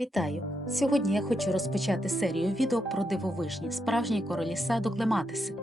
Вітаю! Сьогодні я хочу розпочати серію відео про дивовижні, справжні королі саду клематиси.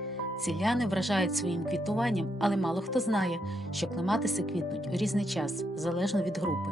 Ці ляни вражають своїм квітуванням, але мало хто знає, що клематиси квітнуть у різний час, залежно від групи.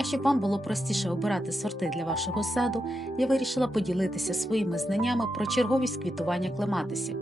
А щоб вам було простіше обирати сорти для вашого саду, я вирішила поділитися своїми знаннями про черговість квітування клематисів.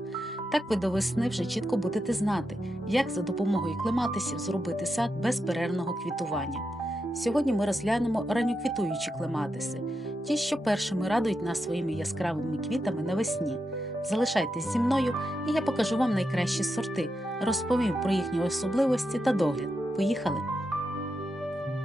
Так ви до весни вже чітко будете знати, як за допомогою клематисів зробити сад безперервного квітування. Сьогодні ми розглянемо ранньоквітуючі клематиси, ті, що першими радують нас своїми яскравими квітами навесні. Залишайтесь зі мною, і я покажу вам найкращі сорти, розповім про їхні особливості та догляд. Поїхали!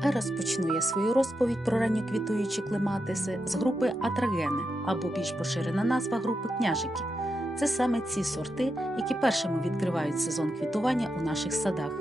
А розпочну я свою розповідь про ранньоквітуючі клематиси з групи атрагени або більш поширена назва групи княжики. Це саме ці сорти, які першими відкривають сезон квітування у наших садах.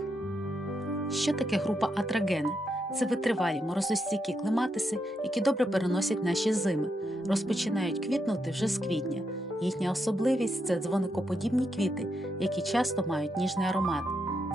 Що таке група атрагени? Це витривалі морозостійкі клематиси, які добре переносять наші зими, розпочинають квітнути вже з квітня. Їхня особливість це дзвоникоподібні квіти, які часто мають ніжний аромат.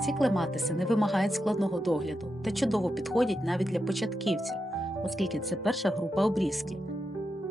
Ці клематиси не вимагають складного догляду та чудово підходять навіть для початківців, оскільки це перша група обрізки.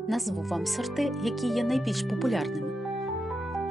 Назву вам сорти, які є найбільш популярними.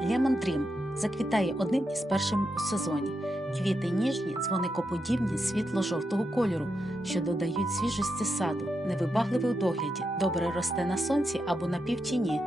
Lemon Dream заквітає одним із перших у сезоні. Квіти ніжні, дзвоникоподібні світло-жовтого кольору, що додають свіжості саду, невибагливий у догляді, добре росте на сонці або на півтіні.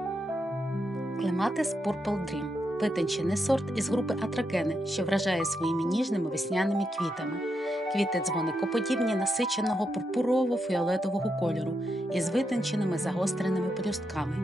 Клематис Purple Dream витончений сорт із групи атрагени, що вражає своїми ніжними весняними квітами. Квіти дзвоникоподібні насиченого пурпурово-фіолетового кольору із витонченими загостреними пелюстками.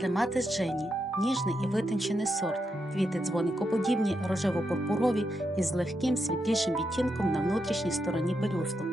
Клематис Джені ніжний і витончений сорт. Квіти дзвоникоподібні, рожево-пурпурові із легким світлішим відтінком на внутрішній стороні пелюсту.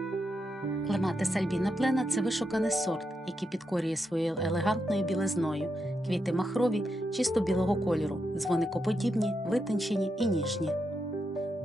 Клематис альбіна плена це вишуканий сорт, який підкорює своєю елегантною білизною. Квіти махрові, чисто білого кольору, дзвоникоподібні, витончені і ніжні.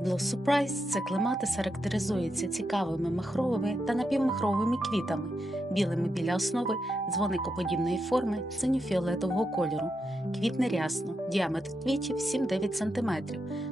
Blue Surprise – це клематис характеризується цікавими махровими та напівмахровими квітами, білими біля основи, дзвоникоподібної форми, синьо-фіолетового кольору. Квітне рясно, діаметр квітів 7-9 см,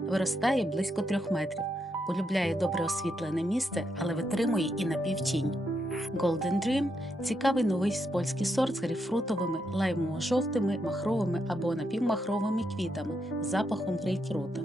виростає близько 3 метрів. Полюбляє добре освітлене місце, але витримує і напівтінь. Golden Dream цікавий новий польський сорт з грейпфрутовими, лаймово-жовтими, махровими або напівмахровими квітами з запахом грейпфрута.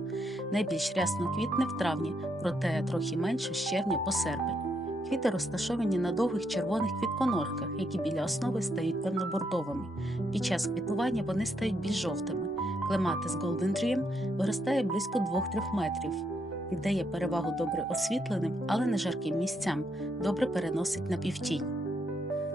Найбільш рясно квітне в травні, проте трохи менше з червня по серпень. Квіти розташовані на довгих червоних квітконожках, які біля основи стають темнобордовими. Під час квітування вони стають більш жовтими. Клематис Golden Dream виростає близько 2-3 метрів. Віддає перевагу добре освітленим, але не жарким місцям, добре переносить на півтінь.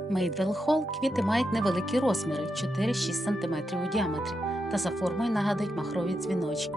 Мейдвелл Холл квіти мають невеликі розміри 4-6 см у діаметрі та за формою нагадують махрові дзвіночки.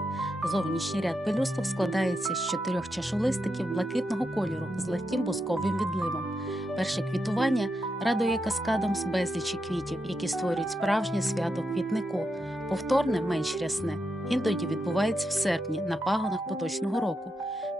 Зовнішній ряд пелюсток складається з чотирьох чашолистиків блакитного кольору з легким бусковим відливом. Перше квітування радує каскадом з безлічі квітів, які створюють справжнє свято квітнику. Повторне, менш рясне, іноді відбувається в серпні на пагонах поточного року.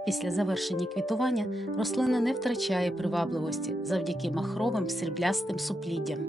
Після завершення квітування рослина не втрачає привабливості завдяки махровим сріблястим супліддям.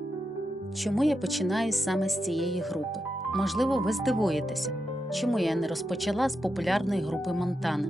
Чому я починаю саме з цієї групи? Можливо, ви здивуєтеся, чому я не розпочала з популярної групи Монтана.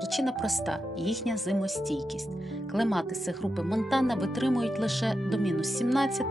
Причина проста їхня зимостійкість. Клематиси групи Монтана витримують лише до мінус 17,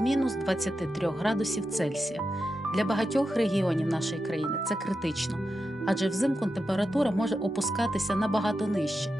мінус 23 градусів Цельсія. Для багатьох регіонів нашої країни це критично, адже взимку температура може опускатися набагато нижче.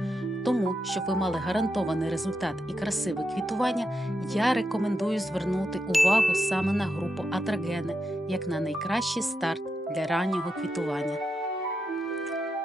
Тому, щоб ви мали гарантований результат і красиве квітування, я рекомендую звернути увагу саме на групу атрагени як на найкращий старт для раннього квітування.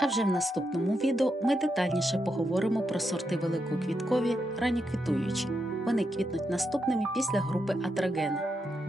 А вже в наступному відео ми детальніше поговоримо про сорти великоквіткові ранньоквітуючі. Вони квітнуть наступними після групи атрагени.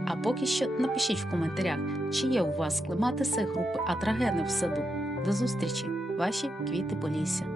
А поки що напишіть в коментарях, чи є у вас клематиси групи атрагени в саду. До зустрічі, ваші квіти Полісся!